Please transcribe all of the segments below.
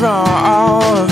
wrong.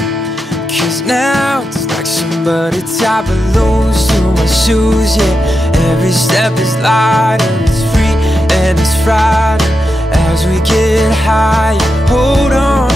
Cause now it's like somebody tied balloons to my shoes, yeah. Every step is light and it's free and it's Friday As we get higher, hold on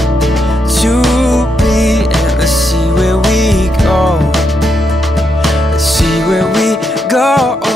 to me And let's see where we go. Let's see where we go.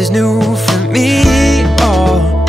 is new for me all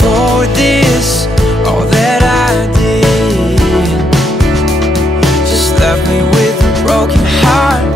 For this, all that I did. Just left me with a broken heart.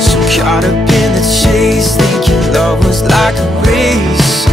So caught up in the chase Thinking love was like a race.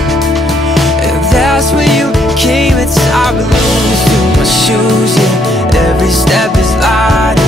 And that's when you came and tied me Lose To my shoes, yeah. Every step is lighter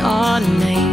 on me.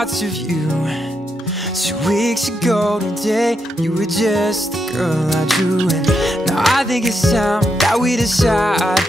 Thoughts of you. Two weeks ago today, you were just the girl I drew. And now I think it's time that we decide.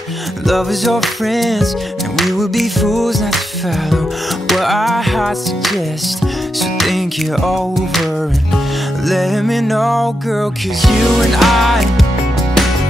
Lovers or friends, and we would be fools not to follow what our hearts suggest. So think it over and let me know, girl. Cause you and I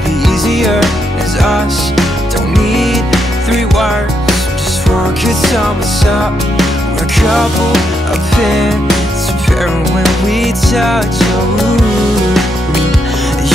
be easier as us. Don't need three words, just one could sum us up. A couple of pins, pairing when we touch. Oh,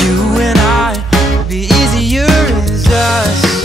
you and I be easier as us.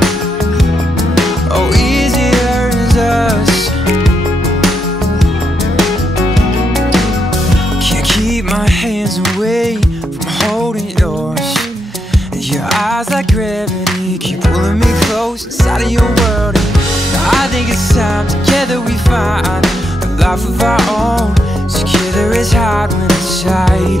Own. Together it's hard when it's tight.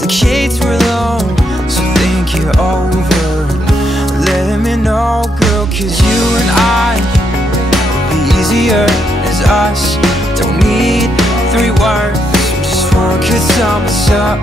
Decades we're alone, so think it over. Let me know, oh girl, cause you and I be easier as us. Don't need three words, just one could sum us up.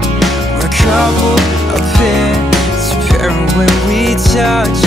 We're a couple of pins, pairing when we touch.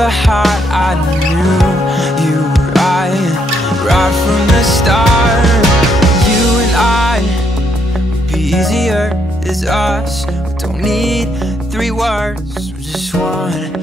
The heart. I knew you were right, right from the start. You and I would be easier as us. We don't need three words, we're just. One